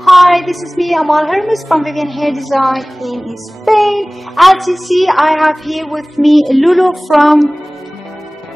Hi, this is me, Amal Hermuz from Vivyan Hair Design in Spain. As you see, I have here with me Lulu from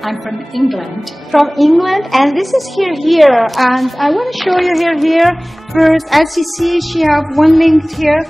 I'm from England. from England, and this is here here. And I want to show you here here first. As you see, she have one linked here,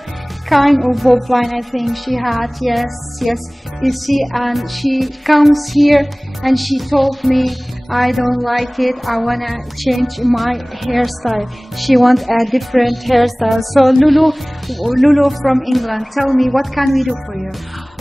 kind of bob line. I think she had. Yes, yes. You see, and she comes here, and she told me. I don't like it. I wanna change my hairstyle. She want a different hairstyle. So Lulu, Lulu from England, tell me what can we do for you?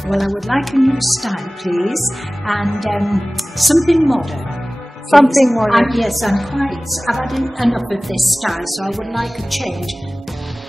Well, I would like a new style, please, and um, something modern. Something Please. modern. Yes, I'm quite. I've had en- enough of this style, so I would like a change,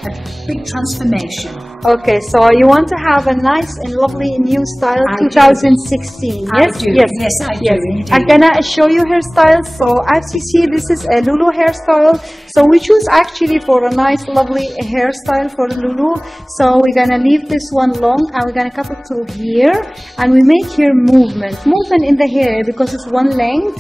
a big transformation. Okay, so you want to have a nice and lovely new style I do. 2016. I Yes, do. yes, Yes, I do, indeed. I'm gonna show you hairstyle. So as you see, this is a Lulu hairstyle. So we choose actually for a nice, lovely hairstyle for Lulu. So we're gonna leave this one long and we're gonna cut it to here, and we make here movement, movement in the hair because it's one length.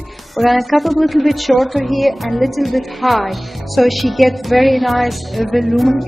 We're gonna cut it a little bit shorter here and a little bit high, so she gets very nice uh,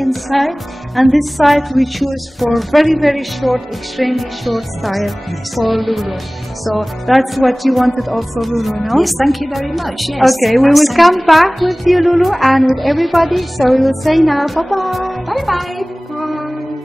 inside. And this side we choose for very very short, extremely short style for Lulu. So that's what you wanted also, Lulu, no? Yes, thank you very much. Yes. Okay, we will come back with you, Lulu, and with everybody. So we will say now, bye bye. Bye bye. Bye.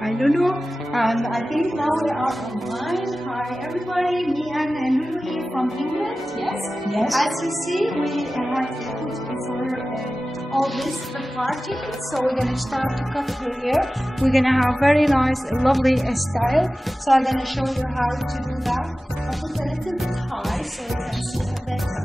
Hi, Lulu. And I think now we are online. Hi, everybody. Me and uh, Lulu from England. Yes. Yes. As you see, we have put before uh, all this the party. So we're gonna start to cut through here. We're gonna have very nice, lovely uh, style. So I'm gonna show you how to do that. I put a little bit high so you can see it better.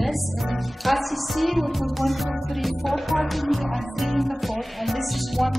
Yes, and as you see, we put one, two, three, four parts in here and three in the fourth, and this is one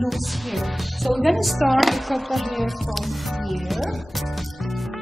loose here. So we're gonna start to cut the hair from here.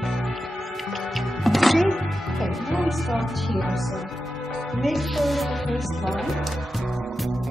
Okay, now we start here. So make sure the first line.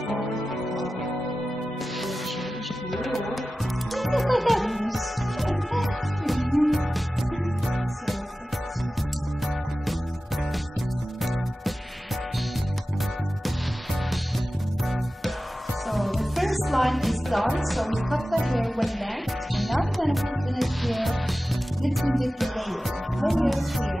So we cut the hair length, and now I'm gonna put it here little bit layer. Layer here,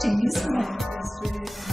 exciting, isn't it? It's really nice.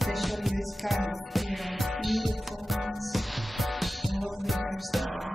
Especially this kind of hair. Beautiful, nice, lovely hairstyle.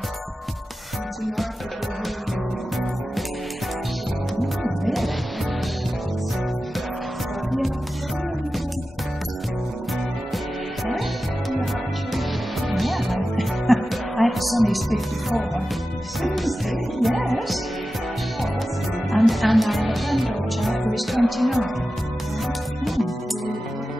And tonight it will Yeah. I have a son who's 54. Yes. And, and I is 29.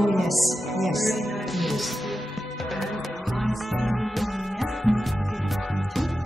Oh, yes, yes. Yes.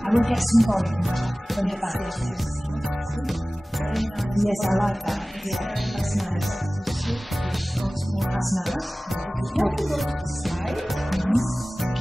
I will get some volume you're back. Yes, I like that. Yeah, that's nice. That's nice. Mhm. Thank you. As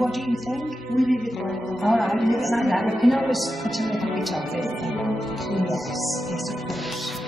what do you think? We leave it now. All right, leave it like that. We can always put a little bit of it. Yes, yes, of course.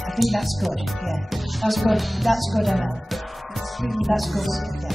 I think that's good. Yeah, that's good. That's good, really That's good.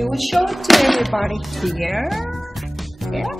We will show it to everybody here. Yeah.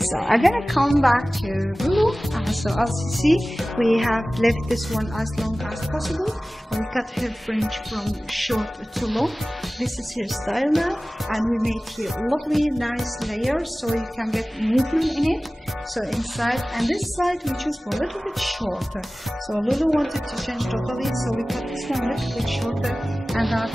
So I'm gonna come back to Lulu. Uh, so as you see, we have left this one as long as possible. We cut her fringe from short to long. This is her style now, and we made here lovely, nice layers so you can get movement in it. So inside and this side we choose for a little bit shorter. So Lulu wanted to change totally, so we cut this one a little bit shorter and that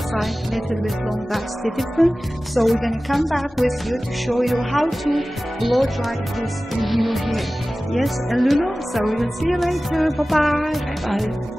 side a little bit long. That's the difference. So we're gonna come back with you to show you how to blow dry this new hair. Yes, and Lulu. So we will see you later. Bye bye. Bye. bye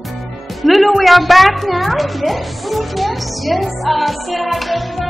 Lulu, we are back now. Yes. Yes. Yes. Uh, say hi to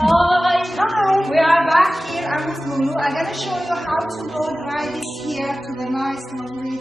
Hi. Hi. We are back here. I'm with Lulu. I'm gonna show you how to blow dry this hair to the nice, lovely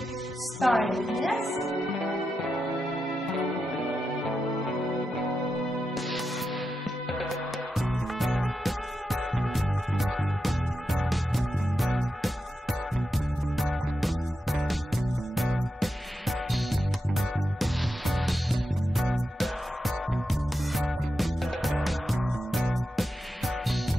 style. Yes.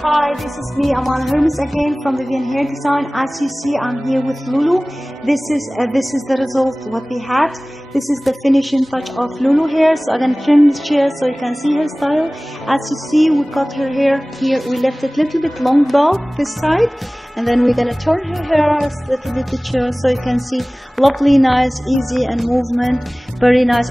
Hi, this is me, Amana Hermuz again from Vivyan Hair Design. As you see, I'm here with Lulu. This is uh, this is the result what we had. This is the finishing touch of Lulu hair. So I'm gonna trim this chair so you can see her style. As you see, we cut her hair here. We left it a little bit long bow this side, and then we're gonna turn her hair a little bit chair so you can see lovely, nice, easy and movement, very nice.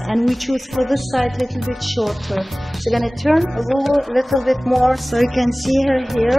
And we choose for this side a little bit shorter. So we're gonna turn a little, little bit more so you can see her hair.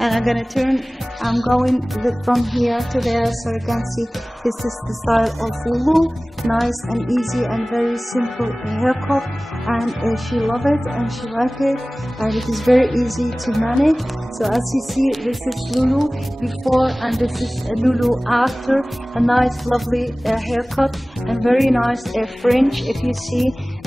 And I'm gonna turn, I'm going from here to there so you can see this is the style of Lulu. Nice and easy and very simple haircut. And uh, she love it and she like it. And it is very easy to manage. So as you see, this is Lulu before and this is uh, Lulu after. A nice, lovely uh, haircut and very nice uh, fringe. If you see,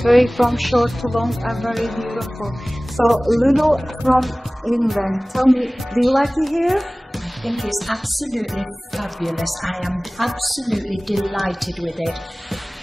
very from short to long and very beautiful. So Lulu from England, tell me, do you like the hair? I think it's absolutely fabulous. I am absolutely delighted with it.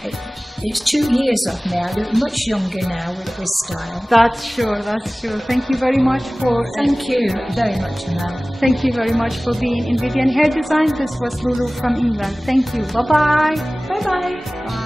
it. It's two years of me. I look much younger now with this style. That's sure, that's sure. Thank you very much for uh, Thank you very much, Mel. thank you very much for being in Vivyan Hair Design. This was Lulu from England. Thank you. Bye-bye. Bye bye. Bye.